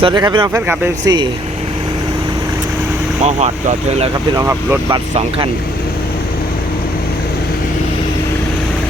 สวัสดีครับพี่น้องแฟนคลับเอฟซีมอหอดจอดถึงแล้วครับพี่น้องครับรถบัสสองคัน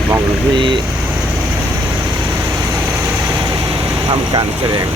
มองที่ทำการแสดง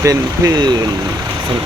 เป็นพื้น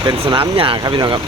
เป็นสนามหญ้าครับพี่น้องครับ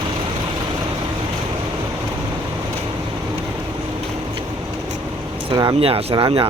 สนามหญ้าสนามหญ้า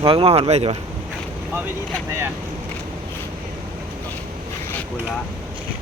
พอมาหอดไว้ถือว่า พอไปนี่จากไหนอะคุณละ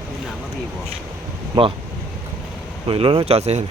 คุณน้ำก็พี่บ่บ่เฮ้ยรถเขาจอดใส่เห็น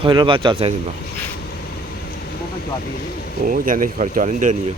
เฮ้ยรถบัสจอดใส่เห็นบ่พวกมาจอดดีนี่โอ้ยยันได้ขอจอดนั้นเดินอยู่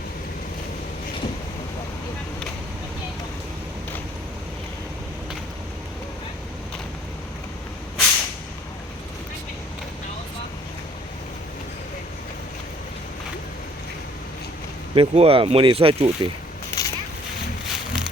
แม่ครัวมื้อนี้ซอยจุติ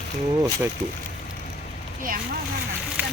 โอ้ซอยจุเสียงว่าทางหลังที่จะ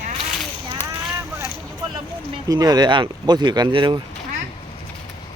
ยาเฮ็ดยาบ่กันที่อยู่คนละมุมแม่พี่เนี่ยได้อ้างบ่ถือกันใช่ไหมวะฮะ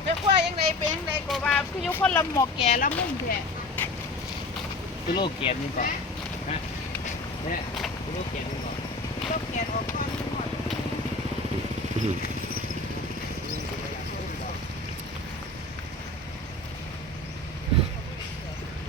ไปคว้ายังไงเป็นยังไงก็ว่าพี่อยู่คนละหมอกแก่ละมุมแท้ตุโลเกียนนี่ก่อนฮะเนี่ยตุโลเกียนนี่ก่อนต้องแก่ออกก่อนหมด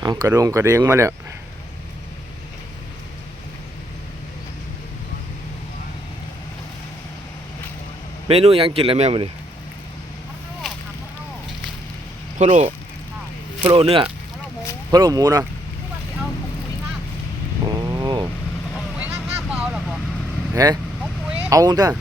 เอากระดงกระเดงมาแล้วเมนูหยังกินแล้วแม่มื้อนี้พะโล้พะโล้เนื้อฮัลโหลหมูพะโล้หมูเนาะที่ว่าสิเอาของปุ๋ยงามโอ้ของปุ๋ยงามงามบ่เอาหรอบ่เฮ้ของปุ๋ยเอาเถอะ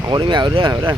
เอาได้แม่เอาเด้อเอาเด้อ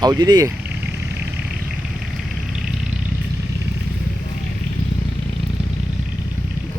เอาอยู่ดิ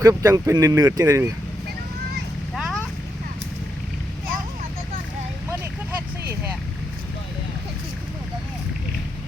คือจังเป็นเนืดๆจังได๋นี่จ้าเดี๋ยวอันจะตอนไหนมื้อนี้ขึ้นแท็กซี่แท้แท็กซี่ขึ้นมื้อตอนนี้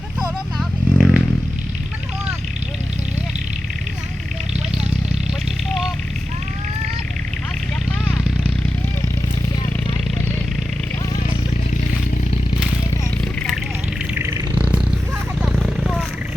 ก็โทรลมหนาวพี่มันฮ้อนมื้อนี้นี่ยังนี่แม่ป่วยยังป่วยที่โป่งอ่าหาเสียงมา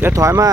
อย่าถอยมา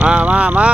มามามา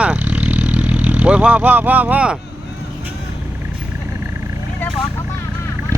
โอ้ยพ่อพ่อพ่อพ่อนี่เดี๋ยวบอกเขามามามา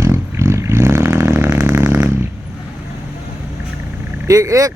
อีกอีก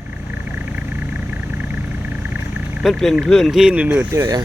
มันเป็นพื้นที่หนืดๆที่ไหนอะ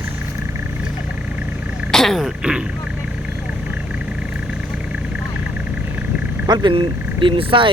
มันเป็นดินทราย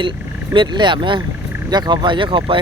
เม็ดแหลมนะอย่าเข้าไปย่าเข้าไป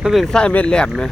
ถ้าเป็นทรายเม็ดแหลมไหม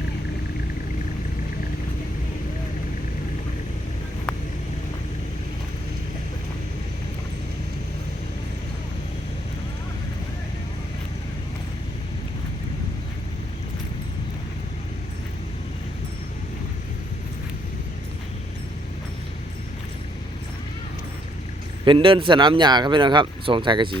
เป็นเดินสนามหญ้าครับพี่น้องครับสงสัยกระสี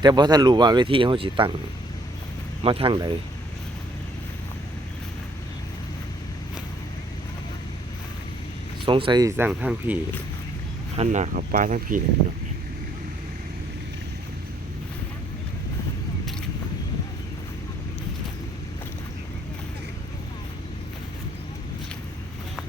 แต่พอท่านรู้ว่าเวทีเขาสิตั้ง มาทางใดสงสัยสิตั้งทางพี่หันหน้าเขาปลาทางพี่เลยพี่น้อง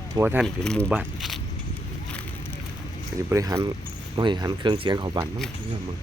เพราะว่าท่านเป็นหมู่บ้าน จะบริหารไม่หันเครื่องเสียงเขาบานมั้งเรื่องมึง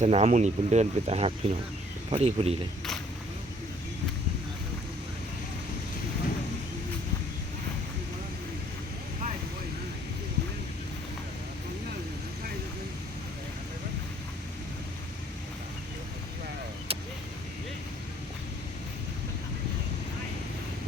สนามมูนี่เป็นเดินเป็นตาหักพี่น้องพอดีพอดีเลย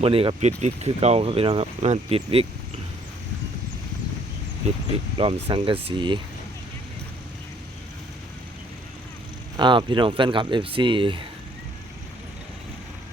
มื่อนี้ก็ปิดวิกคือเก่าครับพี่น้องครับมันปิดวิกปิดปิดล้อมสังกะสีอ้าวพี่น้องแฟนคลับ FC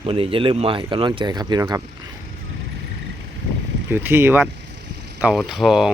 วันนี้อย่าลืมมาให้กำลังใจครับพี่น้องครับ อยู่ที่วัดเต่าทอง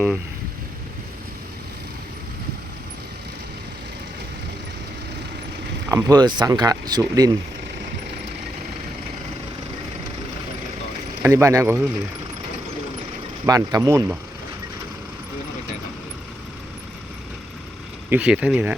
อำเภอสังขะสุรินทร์ อันนี้บ้านยังก็ฮึ่มเลยบ้านตะมุนบ่อต้อยู่เขตท่านี้แหละ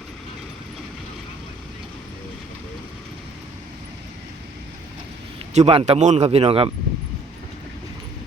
อยู่บ้านตะมุนครับพี่น้องครับ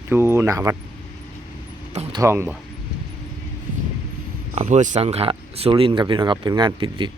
อยู่หน้าวัดเต่าทองบ่อำเภอสังขะสุรินทร์ครับพี่น้องครับเป็นงานปิดวิก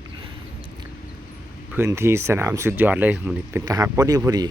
พื้นที่สนามสุดยอดเลยมันนี้เป็นตะหักพอดีพอดี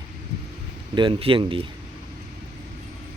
เดินเพียงดี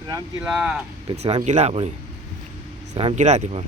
สนามกีฬาเป็นสนามกีฬาพอดีสนามกีฬาที่พอ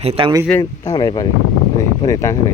ให้ตั้งไว้ที่ตั้งไหนบ่เนี่ยนี่เพื่อนให้ตั้งทางไหน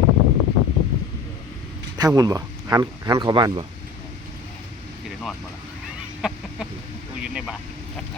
ทางหุ่นบ่หันหันเข้าบ้านบ่ที่ได้นอนมาละกูอยู่ในบ้าน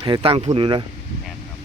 ให้ตั้งพุ่นอยู่นะแม่นครับ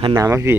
หันหน้ามาพี่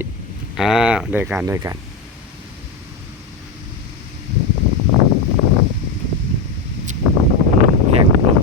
อ้าวได้การได้การแขกลม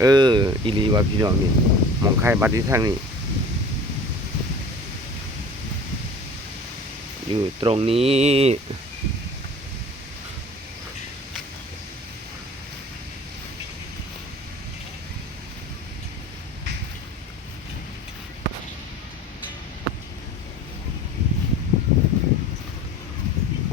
เออ อีหลีว่าพี่น้องนี่มองไข่บัดที่ทางนี้ อยู่ตรงนี้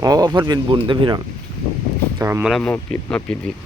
อ๋อเพิ่นเป็นบุญเด้อพี่น้องตามมาแล้วมาปิดมาปิดวิก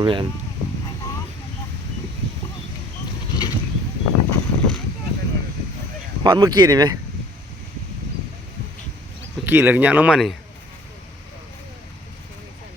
บริเวณฮอดเมื่อกี้นี่ไหมเมื่อกี้เลยยังลงมานี่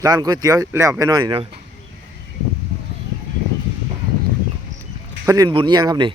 ร้านก๋วยเตี๋ยวแล้วไปหน่อยนี่เนาะเพิ่นเป็นบุญอิหยังครับนี่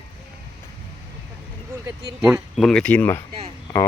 บุญกระถินบุญจ้ะบุญกระถินบ่จ้ะอ๋อ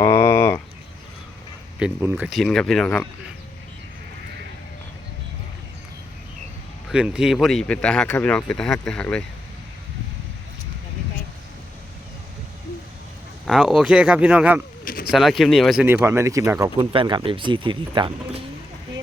เป็นบุญกระถินครับพี่น้องครับ พื้นที่พอดีเป็นตาหักครับพี่น้องเป็นตาหักตาหักเลยเอาโอเคครับพี่น้องครับสำหรับคลิปนี้ไว้สนีพรไม่ได้คลิปหน้าขอบคุณแฟนคลับเอฟซีที่ติดตาม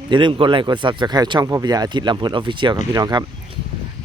อย่าลืมกดไลค์กดซับสไครต์ช่องพ่อพญาอาทิตย์ลำพูนออฟฟิเชียลครับพี่น้องครับ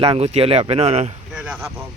ร้านก๋วยเตี๋ยวแล้วไปเนอนเนาะแค่แล้วครับผม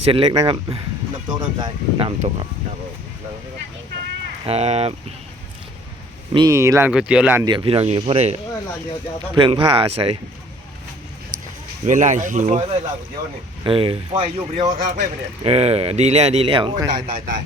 เส้นเล็กนะครับน้ำโต๊ะน้ำใจน้ำตกครับครับผมนั่งให้ครับนั่งครับครับมีร้านก๋วยเตี๋ยวร้านเดียวพี่น้องอยู่เพราะได้เอ้ยร้านเดียวจะเอาท่านเพิ่งผ้าอาศัย เวลาหิว ไปซอยเลยร้านก๋วยเตี๋ยวนี่เออ ปล่อยอยู่เดียวครับไม่เป็นเนี่ยเออ ดีแล้วดีแล้ว โอ้ยตายตายตาย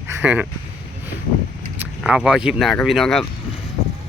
เอาพอคลิปหน้าครับพี่น้องครับ